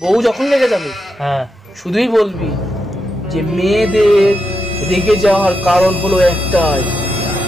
বউ যখন রেগে যাবে হ্যাঁ। শুধুই বলবি যে মেয়েদের রেগে যাওয়ার কারণ হলো একটাই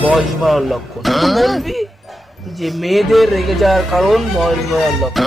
বয়স বাড়ার লক্ষণ। বলবি যে মেয়েদের রেগে যাওয়ার কারণ বয়স বাড়ার লক্ষণ।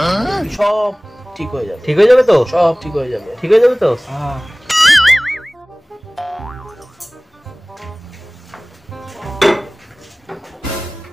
সব ঠিক হয়ে যাবে। ঠিক হয়ে যাবে তো? সব ঠিক হয়ে যাবে। ঠিক হয়ে যাবে তো? হ্যাঁ।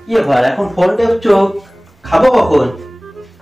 কি ব্যাপার এখন ফোন টেপছো খাব কখন?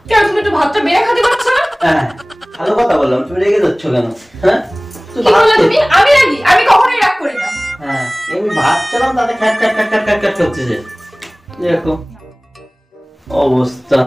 কেন তুমি একটু ভাতটা বেড়ে খেতে পারছ না? হ্যাঁ। ভালো কথা বললাম তুমি রেগে যাচ্ছ কেন? হ্যাঁ? তুমি? আমি রাগি আমি কখনোই রাগ করি না। হ্যাঁ চালাম তাতে খ্যাট খ্যাট খ্যাট খ্যাট খ্যাট খ্যাট করছে যে। দেখো। অবস্থা।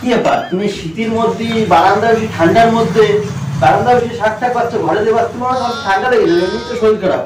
কি ব্যাপার? তুমি শীতের মধ্যে বারান্দা বসে ঠান্ডার মধ্যে বারান্দা বসে শাক টাক পাচ্ছ ঘরে দেবার তোমার সব ঠান্ডা লেগে যাবে এমনি তো শরীর খারাপ।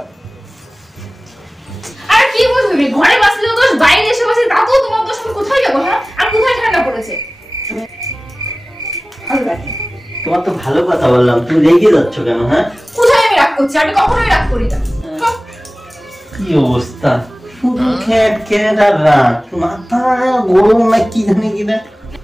আর কি বুঝবি? ঘরে বাসলে দোষ বাইরে এসে বসে তাতেও তোমার দোষ আমি কোথায় যাব হ্যাঁ? আর কোথায় ঠান্ডা পড়েছে? তোমার তো ভালো কথা বললাম তুমি রেগে যাচ্ছ কেন হ্যাঁ? কোথায় আমি রাগ করছি? আমি কখনোই রাগ করি না। কি অবস্থা? শুধু খেট আর রাত মাথা গরম না কি জানি কি না।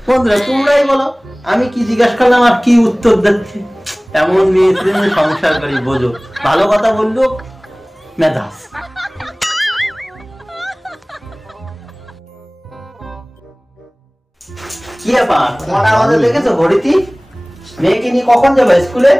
বন্ধুরা তোমরাই বলো আমি কি জিজ্ঞাসা করলাম আর কি উত্তর দিচ্ছে? এমন মেয়ে সংসার করি বোঝো। ভালো কথা বলল মেধাস। কি ব্যাপার? কটা আমাদের দেখেছ ঘড়িতে মেয়েকে নিয়ে কখন যাবে স্কুলে?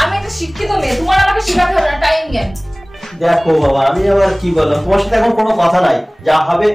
আমি একটা শিক্ষিত মেয়ে তোমার আমাকে শেখাতে হবে না টাইম জ্ঞান দেখো বাবা আমি আবার কি বললাম? তোমার সাথে এখন কোনো কথা নাই। যা হবে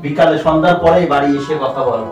বিকালে সন্ধ্যার পরেই বাড়ি এসে কথা বলব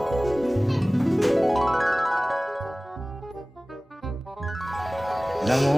নমো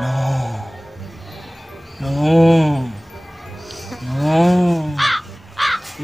নমো নমো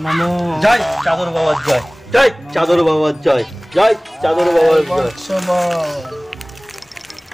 নমো জয়। চাদর বাবার জয়। জয় চাদর বাবার জয়। জয় চাদর বাবার জয়।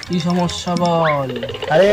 কি সমস্যা বল? আরে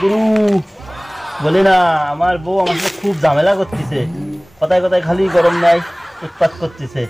গুরু বলি না আমার বউ আমার সাথে খুব ঝামেলা করতেছে। কথায় কথায় খালি গরম নাই উৎপাত করতেছে।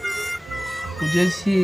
বুঝেছি।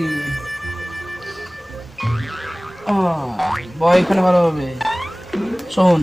বয় এখানে ভালো হবে। শোন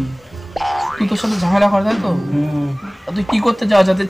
তুই তোর সাথে ঝামেলা করে তাই তো? হুম। তুই কি করতে চাস যাতে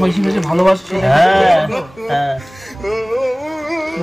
বেশি বেশি কি হ্যাঁ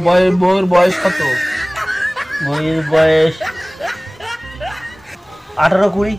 বয়ের বউয়ের বয়স কত? বইয়ের বয়স আঠারো কুড়ি।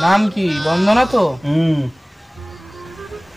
নাম কি? বন্দনা তো? হুম।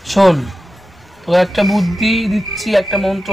শোন তোকে একটা বুদ্ধি দিচ্ছি একটা মন্ত্র।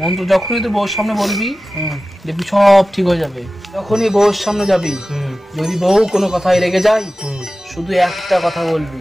মন্ত্র যখনই তুই বউর সামনে বলবি হুম। দেখবি সব ঠিক হয়ে যাবে। যখনই বউর সামনে যাবি হুম। যদি বউ কোনো কথায় রেগে যায় হুম। শুধু একটা কথা বলবি।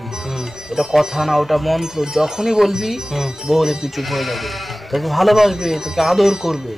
ওটা কথা না ওটা মন্ত্র যখনই বলবি হুম। বউ দেখবি চুপ হয়ে যাবে। তোকে ভালোবাসবে তোকে আদর করবে।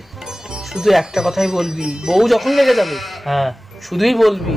শুধু একটা কথাই বলবি বউ যখন রেগে যাবে হ্যাঁ। শুধুই বলবি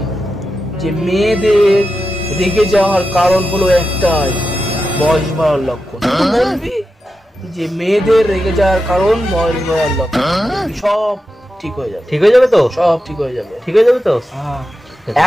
যে মেয়েদের রেগে যাওয়ার কারণ হলো একটাই বয়স বাড়ার লক্ষণ। শুধু বলবি যে মেয়েদের রেগে যাওয়ার কারণ বয়স বাড়ার লক্ষণ। সব ঠিক হয়ে যাবে। ঠিক হয়ে যাবে তো? সব ঠিক হয়ে যাবে। ঠিক হয়ে যাবে তো? হ্যাঁ।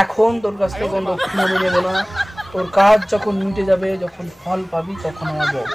এখন তোর কাছ থেকে কোনো দক্ষিণা নেব না। তোর কাজ যখন মিটে যাবে যখন ফল পাবি তখন আমার বল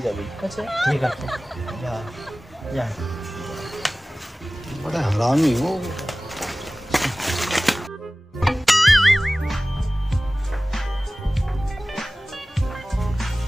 যাবে ঠিক আছে? ঠিক আছে।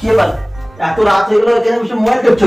কি বল এত রাত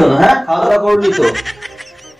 না হ্যাঁ? খাওয়া দাওয়া তো?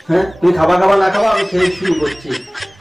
হ্যাঁ? তুই খাবার খাবার না খাবার আমি খেয়ে শুরু করছি।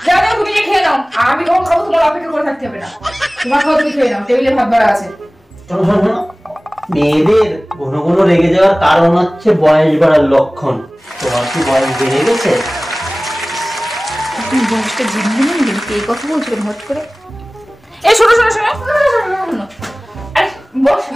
যাও তুমি খেয়ে নাও আমি কখন খাব তোমার অপেক্ষা করে থাকতে হবে না। তোমার খাওয়া তুমি খেয়ে নাও টেবিলে ভাত বাড়া আছে। শোনো শোনো শোনো। মেয়েদের ঘন ঘন রেগে যাওয়ার কারণ হচ্ছে বয়স বাড়ার লক্ষণ। তোমার কি বয়স বেড়ে গেছে? তুমি বয়সটা জিনিয়ে নিন কিন্তু এই কথা বলছিল হট করে। এই শোনো শোনো শোনো। আরে বসো।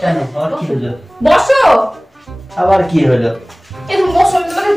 কেন? আবার কি হলো? বসো। আবার কি হলো? এই তুমি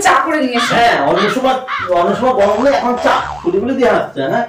চা করে নিয়ে এসো। হ্যাঁ অন্য সময় অন্য সময় গরম হলে এখন চা দিয়ে আসছে হ্যাঁ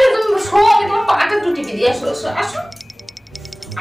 এই তুমি শো আমি তোমার পাটা একটু টিপে দিয়ে আসো আসো আসো।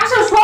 আসো শো।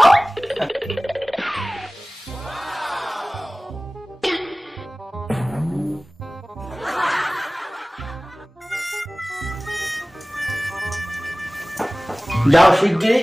যাও শিগগিরি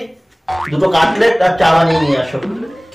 দুটো কাটলেট আর চা বানিয়ে নিয়ে আসো।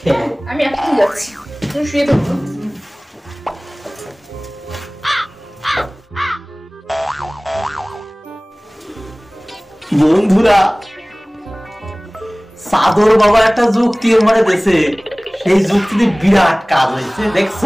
খেয়ে আমি এখনই যাচ্ছি। তুমি শুয়ে থাকো। বন্ধুরা সাদর বাবা একটা যুক্তি মানে দেশে। সেই যুক্তিতে বিরাট কাজ হয়েছে, দেখছ?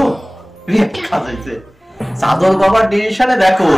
বিরাট কাজ হয়েছে। সাদর বাবার ডিসিশনে দেখো,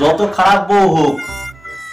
যত খারাপ বউ হোক,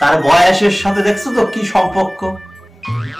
তার বয়সের সাথে দেখছ তো কি সম্পর্ক?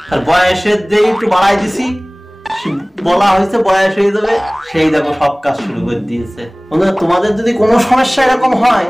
তার বয়সের দিয়ে একটু বাড়াই দিছি বলা হয়েছে বয়স হয়ে যাবে, সেই দেখো সব কাজ শুরু করে দিয়েছে। তোমাদের যদি কোনো সমস্যা এরকম হয়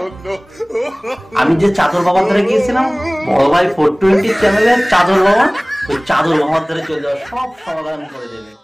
আমি যে চাদর বাবার ধরে গিয়েছিলাম, বড় ভাই ফোর টোয়েন্টি চ্যানেলের চাদর বাবা, ওই চাদর বাবার ধরে চলে যাওয়া সব সমাধান করে দেবে।